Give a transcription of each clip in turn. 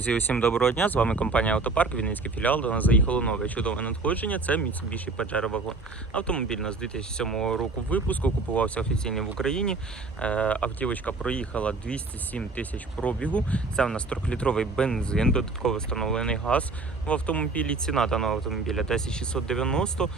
Друзі, усім доброго дня! З вами компанія Автопарк, Вінницький філіал. До нас заїхало нове чудове надходження. Це Mitsubishi Pajero Wagon. Автомобіль у нас з 2007 року випуску, купувався офіційно в Україні. Е, Автівочка проїхала 207 тисяч пробігу. Це у нас 3-літровий бензин, додатково встановлений газ в автомобілі. Ціна даного автомобіля 10690.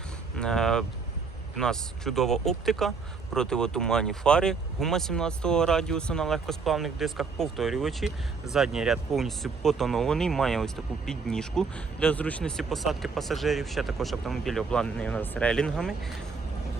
У нас чудова оптика, противотуманні фари, гума 17 радіусу на легкосплавних дисках, повторювачі. Задній ряд повністю потонований, має ось таку підніжку для зручності посадки пасажирів. Ще також автомобіль обладнаний у нас релінгами.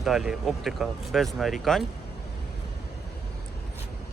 Далі оптика без нарікань.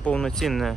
Повноцінне,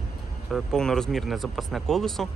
е, повнорозмірне запасне колесо.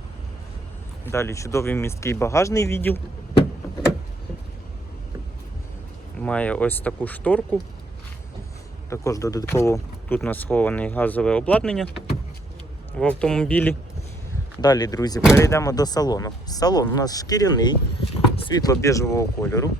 Далі чудовий місткий багажний відділ. Має ось таку шторку. Також додатково тут у нас сховане газове обладнання в автомобілі. Далі, друзі, перейдемо до салону. Салон у нас шкіряний, світло-біжевого кольору.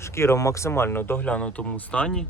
Шкіра в максимально доглянутому стані.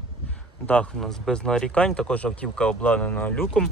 Дах у нас без нарікань, також автівка обладнана люком.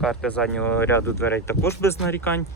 Карти заднього ряду дверей також без нарікань.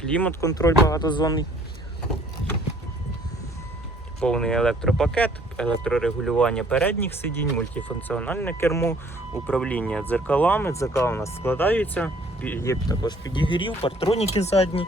Клімат контроль багатозонний. Повний електропакет, електрорегулювання передніх сидінь, мультифункціональне кермо, управління дзеркалами. Дзеркала у нас складаються. Є також підігрів, партроніки задні,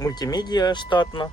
мультимедіа штатна,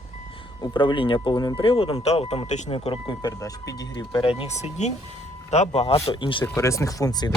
управління повним приводом та автоматичною коробкою передач, підігрів передніх сидінь та багато інших корисних функцій.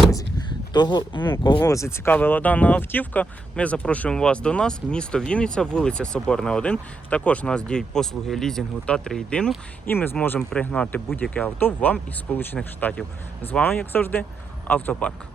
Того, ну, кого зацікавила дана автівка, ми запрошуємо вас до нас, місто Вінниця, вулиця Соборна 1. Також у нас діють послуги лізінгу та трейдину, і ми зможемо пригнати будь-яке авто вам із Сполучених Штатів. З вами, як завжди, автопарк.